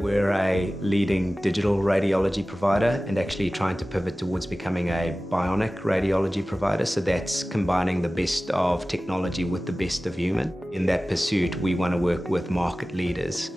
We're a leading digital radiology provider and actually trying to pivot towards becoming a bionic radiology provider. So that's combining the best of technology with the best of human. In that pursuit, we want to work with market leaders.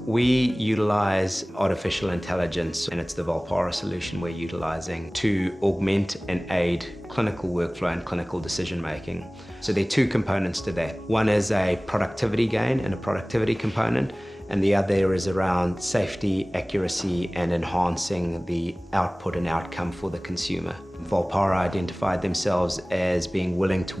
We utilize artificial intelligence, and it's the Volpara solution we're utilizing to augment and aid clinical workflow and clinical decision making. So there are two components to that. One is a productivity gain and a productivity component, and the other is around safety, accuracy, and enhancing the output and outcome for the consumer. Volpara identified themselves as being willing to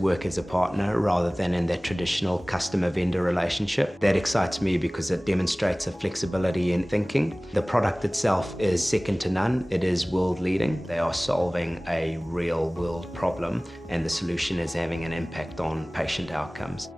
work as a partner rather than in that traditional customer-vendor relationship. That excites me because it demonstrates a flexibility in thinking. The product itself is second to none. It is world-leading. They are solving a real-world problem, and the solution is having an impact on patient outcomes.